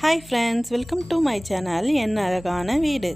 Hi friends welcome to my channel என் அழகான வீடு.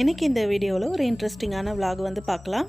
இன்றைக்கி இந்த வீடியோவில் ஒரு இன்ட்ரெஸ்டிங்கான விலாக் வந்து பார்க்கலாம்.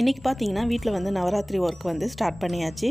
இன்றைக்கி பார்த்தீங்கன்னா வீட்டில் வந்து நவராத்திரி ஒர்க் வந்து ஸ்டார்ட் பண்ணியாச்சு.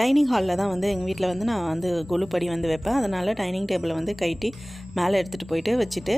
டைனிங் ஹாலில் தான் வந்து எங்கள் வீட்டில் வந்து நான் வந்து கொலுப்படி வந்து வைப்பேன். அதனால் டைனிங் டேபிளை வந்து கைட்டி மேலே எடுத்துகிட்டு போயிட்டு வச்சுட்டு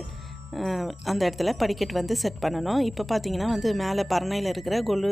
அந்த இடத்துல படிக்கட்டு வந்து செட் பண்ணணும். இப்போ பார்த்தீங்கன்னா வந்து மேலே பரணையில் இருக்கிற கொலு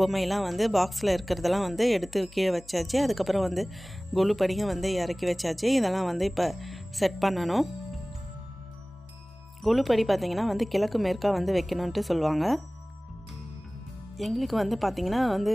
பொம்மையெல்லாம் வந்து பாக்ஸில் இருக்கிறதெல்லாம் வந்து எடுத்து கீழே வச்சாச்சு. அதுக்கப்புறம் வந்து கொலு படியும் வந்து இறக்கி வச்சாச்சு. இதெல்லாம் வந்து இப்போ செட் பண்ணணும். கொலுப்படி பார்த்திங்கன்னா வந்து கிழக்கு மேற்கா வந்து வைக்கணுன்ட்டு சொல்லுவாங்க. எங்களுக்கு வந்து பார்த்திங்கன்னா வந்து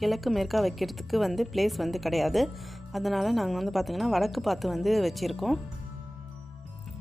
கிழக்கு மேற்கா வைக்கிறதுக்கு வந்து பிளேஸ் வந்து கிடையாது. அதனால் நாங்கள் வந்து பார்த்திங்கன்னா வடக்கு பார்த்து வந்து வச்சுருக்கோம்.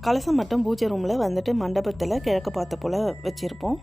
கலசம் மட்டும் பூஜை ரூமில் வந்துட்டு மண்டபத்தில் கிழக்கு பார்த்த போல் வச்சுருப்போம்.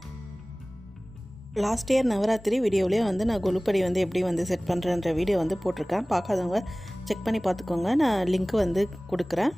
லாஸ்ட் இயர் நவராத்திரி வீடியோவிலே வந்து நான் கொலுப்படி வந்து எப்படி வந்து செட் பண்ணுறேன்ற வீடியோ வந்து போட்டிருக்கேன். பார்க்காதவங்க செக் பண்ணி பார்த்துக்கோங்க. நான் லிங்க் வந்து கொடுக்குறேன்.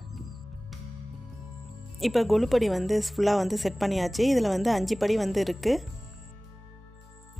இப்போ கொலுப்படி வந்து ஃபுல்லாக வந்து செட் பண்ணியாச்சு. இதில் வந்து அஞ்சு படி வந்து இருக்குது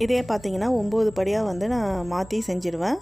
இதே பார்த்தீங்கன்னா ஒம்பது படியாக வந்து நான் மாற்றி செஞ்சிடுவேன்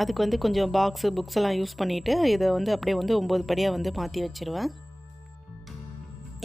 அதுக்கு வந்து கொஞ்சம் பாக்ஸு புக்ஸ் எல்லாம் யூஸ் பண்ணிவிட்டு இதை வந்து அப்படியே வந்து ஒம்பது படியாக வந்து மாற்றி வச்சுருவேன்.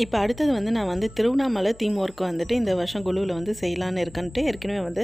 இப்போ அடுத்தது வந்து நான் வந்து திருவண்ணாமலை தீம் ஒர்க் வந்துட்டு இந்த வருஷம் குழுவில் வந்து செய்யலான்னு இருக்கேன்ட்டு ஏற்கனவே வந்து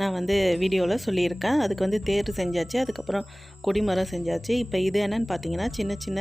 நான் வந்து வீடியோவில் சொல்லியிருக்கேன். அதுக்கு வந்து தேர் செஞ்சாச்சு அதுக்கப்புறம் கொடிமரம் செஞ்சாச்சு. இப்போ இது என்னன்னு பார்த்தீங்கன்னா சின்ன சின்ன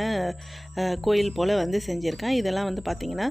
கோயில் போல் வந்து செஞ்சுருக்கேன். இதெல்லாம் வந்து பார்த்திங்கன்னா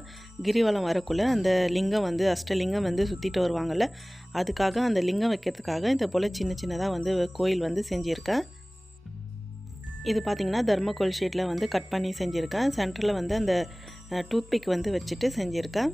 கிரிவலம் வரக்குள்ளே அந்த லிங்கம் வந்து அஷ்டலிங்கம் வந்து சுற்றிட்டு வருவாங்கள்ல அதுக்காக அந்த லிங்கம் வைக்கிறதுக்காக இந்த போல் சின்ன சின்னதாக வந்து கோயில் வந்து செஞ்சுருக்கேன். இது பார்த்திங்கன்னா தர்மக்கோல் ஷீட்டில் வந்து கட் பண்ணி செஞ்சுருக்கேன். சென்டரில் வந்து அந்த டூத்பிக் வந்து வச்சுட்டு செஞ்சுருக்கேன்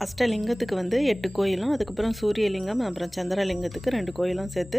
அஷ்டலிங்கத்துக்கு வந்து எட்டு கோயிலும் அதுக்கப்புறம் சூரியலிங்கம் அப்புறம் சந்திரலிங்கத்துக்கு ரெண்டு கோயிலும் சேர்த்து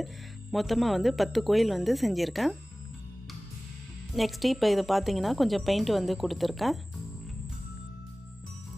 மொத்தமாக வந்து பத்து கோயில் வந்து செஞ்சுருக்கேன் நெக்ஸ்ட்டு இப்போ இதை பார்த்தீங்கன்னா கொஞ்சம் பெயிண்ட் வந்து கொடுத்துருக்கேன்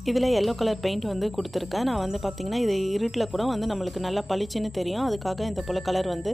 இதில் எல்லோ கலர் பெயிண்ட் வந்து கொடுத்துருக்கேன் நான் வந்து பார்த்திங்கன்னா இது இருட்டில் கூட வந்து நம்மளுக்கு நல்லா பளிச்சுன்னு தெரியும். அதுக்காக இந்த போல் கலர் வந்து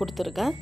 கொடுத்துருக்கேன்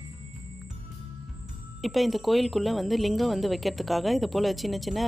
இப்போ இந்த கோயிலுக்குள்ளே வந்து லிங்கம் வந்து வைக்கிறதுக்காக இது போல் சின்ன சின்ன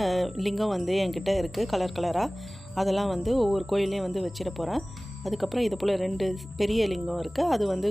லிங்கம் வந்து என்கிட்ட இருக்குது கலர் கலராக. அதெல்லாம் வந்து ஒவ்வொரு கோயிலையும் வந்து வச்சிட போகிறேன். அதுக்கப்புறம் இது போல் ரெண்டு பெரிய லிங்கம் இருக்குது. அது வந்து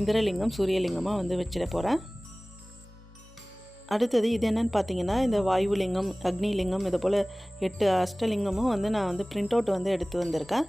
இந்திரலிங்கம் சூரியலிங்கமாக வந்து வச்சிட போகிறேன். அடுத்தது இது என்னென்னு பார்த்தீங்கன்னா இந்த வாயு லிங்கம் அக்னி லிங்கம் இது போல் எட்டு அஷ்டலிங்கமும் வந்து நான் வந்து பிரிண்ட் அவுட் வந்து எடுத்து வந்திருக்கேன்.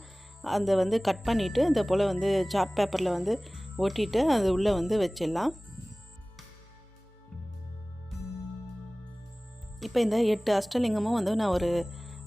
அதை வந்து கட் பண்ணிவிட்டு இந்த போல் வந்து சார்ட் பேப்பரில் வந்து ஒட்டிட்டு அது உள்ளே வந்து வச்சிடலாம். இப்போ இந்த எட்டு அஷ்டலிங்கமும் வந்து நான் ஒரு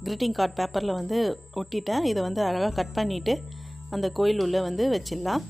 க்ரீட்டிங் கார்டு பேப்பரில் வந்து ஒட்டிட்டேன். இதை வந்து அழகாக கட் பண்ணிவிட்டு அந்த கோயில் உள்ளே வந்து வச்சிடலாம்.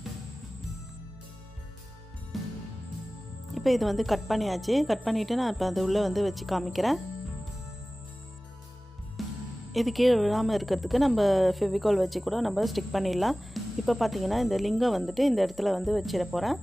இப்போ இது வந்து கட் பண்ணியாச்சு. கட் பண்ணிவிட்டு நான் இப்போ அது உள்ளே வந்து வச்சு காமிக்கிறேன். இது கீழே விழாமல் இருக்கிறதுக்கு நம்ம ஃபெவிகால் வச்சு கூட நம்ம ஸ்டிக் பண்ணிடலாம். இப்போ பார்த்தீங்கன்னா இந்த லிங்கம் வந்துட்டு இந்த இடத்துல வந்து வச்சிட போகிறேன்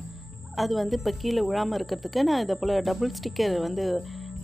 அது வந்து இப்போ கீழே விழாமல் இருக்கிறதுக்கு நான் இதை போல் டபுள் ஸ்டிக்கர் வந்து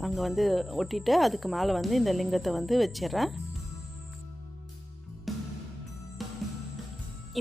அங்கே வந்து ஒட்டிட்டு அதுக்கு மேலே வந்து இந்த லிங்கத்தை வந்து வச்சிடுறேன்.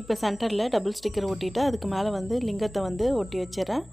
இப்போ சென்டரில் டபுள் ஸ்டிக்கர் ஒட்டிட்டு அதுக்கு மேலே வந்து லிங்கத்தை வந்து ஒட்டி வச்சிடுறேன்.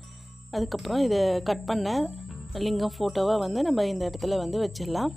அதுக்கப்புறம் இதை கட் பண்ண லிங்கம் ஃபோட்டோவாக வந்து நம்ம இந்த இடத்துல வந்து வச்சிடலாம்.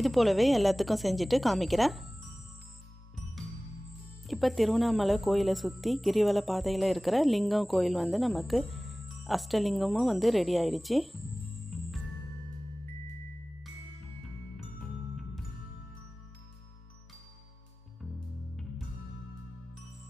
இது போலவே எல்லாத்துக்கும் செஞ்சுட்டு காமிக்கிறேன். இப்போ திருவண்ணாமலை கோயிலை சுற்றி கிரிவல பாதையில் இருக்கிற லிங்கம் கோயில் வந்து நமக்கு அஷ்டலிங்கமும் வந்து ரெடி ஆயிடுச்சு.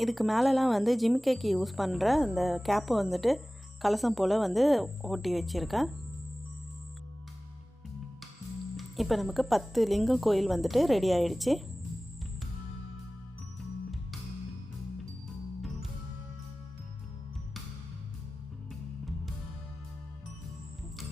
இதுக்கு மேலெலாம் வந்து ஜிமிக்கைக்கு யூஸ் பண்ணுற அந்த கேப்பை வந்துட்டு கலசம் போல் வந்து ஒட்டி வச்சுருக்கேன் இப்போ நமக்கு பத்து லிங்கம் கோயில் வந்துட்டு ரெடி ஆயிடுச்சு.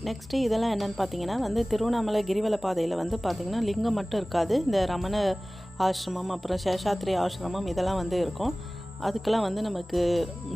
நெக்ஸ்ட்டு இதெல்லாம் என்னென்னு பார்த்தீங்கன்னா வந்து திருவண்ணாமலை கிரிவல பாதையில் வந்து பார்த்திங்கன்னா லிங்கம் மட்டும் இருக்காது. இந்த ரமண ஆசிரமம் அப்புறம் சேஷாத்ரி ஆசிரமம் இதெல்லாம் வந்து இருக்கும். அதுக்கெல்லாம் வந்து நமக்கு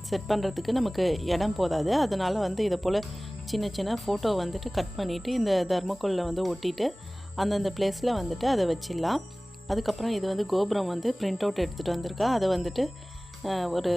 செட் பண்ணுறதுக்கு நமக்கு இடம் போதாது. அதனால் வந்து இதை போல் சின்ன சின்ன ஃபோட்டோ வந்துட்டு கட் பண்ணிவிட்டு இந்த தர்மக்கோலில் வந்து ஒட்டிட்டு அந்தந்த பிளேஸில் வந்துட்டு அதை வச்சிடலாம். அதுக்கப்புறம் இது வந்து கோபுரம் வந்து பிரிண்ட் அவுட் எடுத்துகிட்டு வந்திருக்கா. அதை வந்துட்டு ஒரு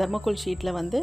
தர்மக்கோல் ஷீட்டில் வந்து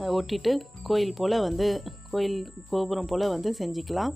ஒட்டிட்டு கோயில் போல் வந்து கோயில் கோபுரம் போல் வந்து செஞ்சுக்கலாம்.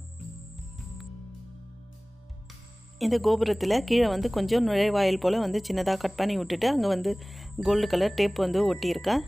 இந்த கோபுரத்தில் கீழே வந்து கொஞ்சம் நுழைவாயில் போல் வந்து சின்னதாக கட் பண்ணி விட்டுட்டு அங்கே வந்து கோல்டு கலர் டேப் வந்து ஒட்டியிருக்கேன்.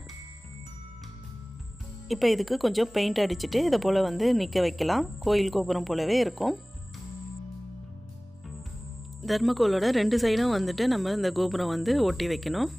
இப்போ இதுக்கு கொஞ்சம் பெயிண்ட் அடிச்சுட்டு இதை போல் வந்து நிற்க வைக்கலாம். கோயில் கோபுரம் போலவே இருக்கும். தர்மகோலோட ரெண்டு சைடும் வந்துட்டு நம்ம இந்த கோபுரம் வந்து ஒட்டி வைக்கணும்.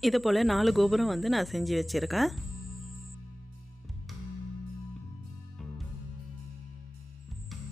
இது போல் நாலு கோபுரம் வந்து நான் செஞ்சு வச்சுருக்கேன்.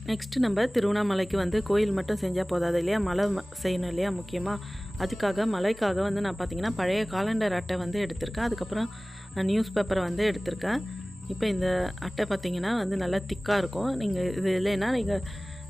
நெக்ஸ்ட்டு நம்ம திருவண்ணாமலைக்கு வந்து கோயில் மட்டும் செஞ்சால் போதாது இல்லையா? மலை ம- செய்யணும் இல்லையா? முக்கியமாக அதுக்காக மலைக்காக வந்து நான் பார்த்தீங்கன்னா பழைய காலண்டர் அட்டை வந்து எடுத்திருக்கேன். அதுக்கப்புறம் நியூஸ் பேப்பரை வந்து எடுத்திருக்கேன். இப்போ இந்த அட்டை பார்த்திங்கன்னா வந்து நல்லா திக்காக இருக்கும். நீங்கள் இது இல்லைன்னா நீங்கள்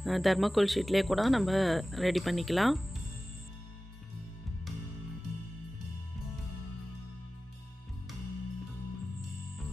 தர்மக்கோல் ஷீட்லேயே கூட நம்ம ரெடி பண்ணிக்கலாம்.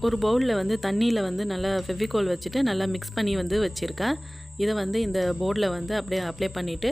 ஒரு பவுலில் வந்து தண்ணியில் வந்து நல்லா ஃபெவிகோல் வச்சுட்டு நல்லா மிக்ஸ் பண்ணி வந்து வச்சுருக்கேன். இதை வந்து இந்த போர்டில் வந்து அப்படியே அப்ளை பண்ணிவிட்டு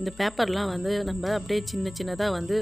இந்த பேப்பர்லாம் வந்து நம்ம அப்படியே சின்ன சின்னதாக வந்து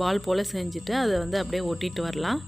பால் போல் செஞ்சுட்டு அதை வந்து அப்படியே ஒட்டிட்டு வரலாம்.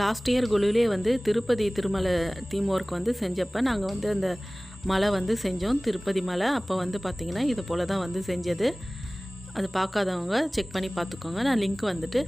லாஸ்ட் இயர் குழுவிலே வந்து திருப்பதி திருமலை தீம் ஒர்க் வந்து செஞ்சப்போ நாங்கள் வந்து அந்த மலை வந்து செஞ்சோம். திருப்பதி மலை அப்போ வந்து பார்த்திங்கன்னா இது போல் தான் வந்து செஞ்சது. அது பார்க்காதவங்க செக் பண்ணி பார்த்துக்கோங்க. நான் லிங்க் வந்துட்டு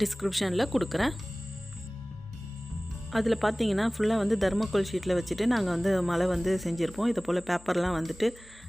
டிஸ்கிரிப்ஷனில் கொடுக்குறேன். அதில் பார்த்தீங்கன்னா ஃபுல்லாக வந்து தர்மக்கோல் ஷீட்டில் வச்சுட்டு நாங்கள் வந்து மலை வந்து செஞ்சுருப்போம். இதை போல் பேப்பர்லாம் வந்துட்டு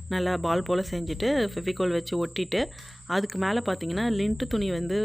நல்லா பால் போல் செஞ்சுட்டு ஃபெவிகோல் வச்சு ஒட்டிட்டு அதுக்கு மேலே பார்த்தீங்கன்னா லிண்ட்டு துணி வந்து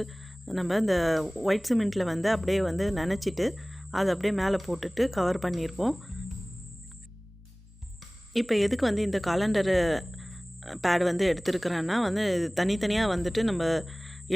நம்ம இந்த ஒயிட் சிமெண்ட்டில் வந்து அப்படியே வந்து நனைச்சிட்டு அதை அப்படியே மேலே போட்டுட்டு கவர் பண்ணியிருப்போம் இப்போ எதுக்கு வந்து இந்த காலண்டரு பேட் வந்து எடுத்துருக்குறேன்னா வந்து தனித்தனியாக வந்துட்டு நம்ம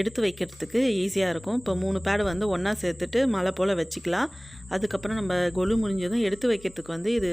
எடுத்து வைக்கிறதுக்கு ஈஸியாக இருக்கும். இப்போ மூணு பேடு வந்து ஒன்றா சேர்த்துட்டு மலை போல் வச்சுக்கலாம். அதுக்கப்புறம் நம்ம கொலு முடிஞ்சதும் எடுத்து வைக்கிறதுக்கு வந்து இது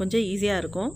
கொஞ்சம் ஈஸியாக இருக்கும்.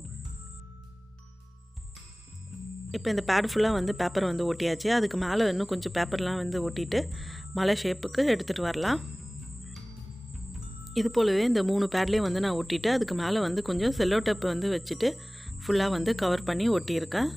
இப்போ இந்த பேடு ஃபுல்லாக வந்து பேப்பர் வந்து ஒட்டியாச்சு அதுக்கு மேலே இன்னும் கொஞ்சம் பேப்பர்லாம் வந்து ஒட்டிட்டு மலை ஷேப்புக்கு எடுத்துகிட்டு வரலாம். இது போலவே இந்த மூணு பேட்லேயும் வந்து நான் ஒட்டிட்டு அதுக்கு மேலே வந்து கொஞ்சம் செல்லோ டேப் வந்து வச்சுட்டு ஃபுல்லாக வந்து கவர் பண்ணி ஒட்டியிருக்கேன்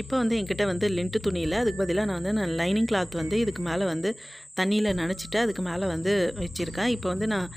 இப்போ வந்து என்கிட்ட வந்து லிண்ட்டு துணியில் அதுக்கு பதிலாக நான் வந்து நான் லைனிங் கிளாத் வந்து இதுக்கு மேலே வந்து தண்ணியில் நனைச்சிட்டு அதுக்கு மேலே வந்து வச்சுருக்கேன். இப்போ வந்து நான்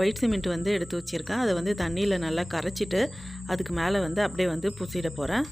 ஒயிட் சிமெண்ட் வந்து எடுத்து வச்சுருக்கேன். அதை வந்து தண்ணியில் நல்லா கரைச்சிட்டு அதுக்கு மேலே வந்து அப்படியே வந்து பூசிட போகிறேன்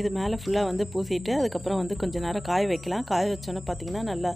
இது மேலே ஃபுல்லாக வந்து பூசிட்டு அதுக்கப்புறம் வந்து கொஞ்ச நேரம் காய வைக்கலாம். காய வச்சோன்னே பார்த்தீங்கன்னா நல்லா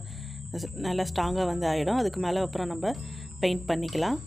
நல்லா ஸ்ட்ராங்காக வந்து ஆகிடும் அதுக்கு மேலே அப்புறம் நம்ம பெயிண்ட் பண்ணிக்கலாம்.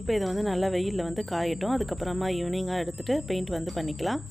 இப்போ இதை வந்து நல்லா வெயிலில் வந்து காயட்டும். அதுக்கப்புறமா ஈவினிங்காக எடுத்துகிட்டு பெயிண்ட் வந்து பண்ணிக்கலாம்.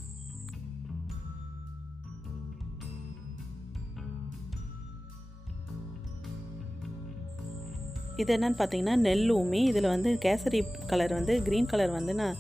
இது என்னன்னு பார்த்தீங்கன்னா நெல் ஊமி. இதில் வந்து கேசரி கலர் வந்து க்ரீன் கலர் வந்து நான்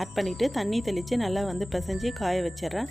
ஆட் பண்ணிவிட்டு தண்ணி தெளித்து நல்லா வந்து பிசைஞ்சு காய வச்சிடுறேன்.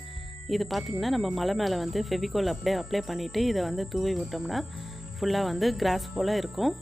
இது பார்த்திங்கன்னா நம்ம மலை மேலே வந்து ஃபெவிகோல் அப்படியே அப்ளை பண்ணிவிட்டு இதை வந்து தூவி விட்டோம்னா ஃபுல்லாக வந்து கிராஸ் போல் இருக்கும்.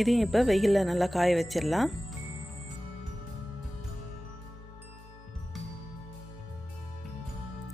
இதையும் இப்போ வெயிலில் நல்லா காய வச்சிடலாம்.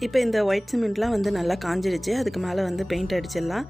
இப்போ இந்த ஒயிட் சிமெண்ட்லாம் வந்து நல்லா காஞ்சிடுச்சு. அதுக்கு மேலே வந்து பெயிண்ட் அடிச்சிடலாம்.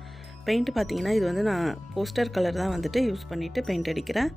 பெயிண்ட் பார்த்தீங்கன்னா இது வந்து நான் போஸ்டர் கலர் தான் வந்துட்டு யூஸ் பண்ணிவிட்டு பெயிண்ட் அடிக்கிறேன்.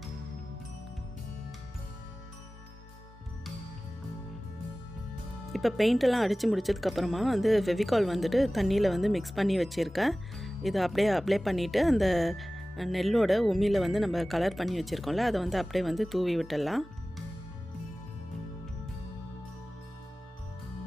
இப்போ பெயிண்டெல்லாம் அடித்து முடிச்சதுக்கப்புறமா வந்து ஃபெவிகால் வந்துட்டு தண்ணியில் வந்து மிக்ஸ் பண்ணி வச்சுருக்கேன். இதை அப்படியே அப்ளை பண்ணிவிட்டு அந்த நெல்லோட உமியில் வந்து நம்ம கலர் பண்ணி வச்சுருக்கோம்ல அதை வந்து அப்படியே வந்து தூவி விட்டுடலாம்.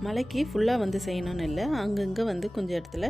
மலைக்கு ஃபுல்லாக வந்து செய்யணும்னு இல்லை. அங்கங்கே வந்து கொஞ்சம் இடத்துல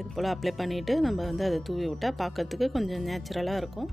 இது போல் அப்ளை பண்ணிவிட்டு நம்ம வந்து அதை தூவி விட்டால் பார்க்கறதுக்கு கொஞ்சம் நேச்சுரலாக இருக்கும்.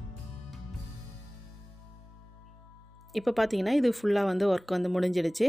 இப்போ பார்த்தீங்கன்னா இது ஃபுல்லாக வந்து ஒர்க் வந்து முடிஞ்சிடுச்சு.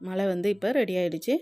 மழை வந்து இப்போ ரெடி ஆகிடுச்சு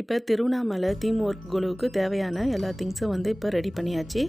இப்போ திருவண்ணாமலை தீம் ஒர்க் குழுவுக்கு தேவையான எல்லா திங்ஸும் வந்து இப்போ ரெடி பண்ணியாச்சு.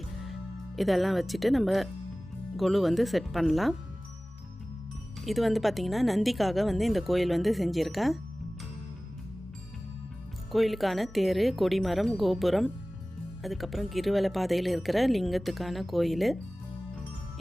இதெல்லாம் வச்சுட்டு நம்ம கொலு வந்து செட் பண்ணலாம். இது வந்து பார்த்திங்கன்னா நந்திக்காக வந்து இந்த கோயில் வந்து செஞ்சுருக்கேன் கோயிலுக்கான தேர் கொடிமரம் கோபுரம் அதுக்கப்புறம் கிருவல பாதையில் இருக்கிற லிங்கத்துக்கான கோயில்.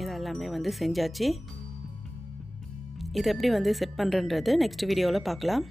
இதெல்லாமே வந்து செஞ்சாச்சு. இது எப்படி வந்து செட் பண்ணுறன்றது நெக்ஸ்ட் வீடியோவில் பார்க்கலாம்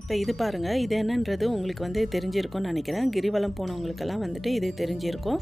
இப்போ இது பாருங்கள் இது என்னன்றது உங்களுக்கு வந்து தெரிஞ்சிருக்கும்னு நினைக்கிறேன். கிரிவலம் போனவங்களுக்கெல்லாம் வந்துட்டு இது தெரிஞ்சிருக்கும்.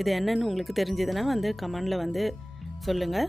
இது என்னன்னு உங்களுக்கு தெரிஞ்சதுன்னா வந்து கமெண்டில் வந்து சொல்லுங்கள்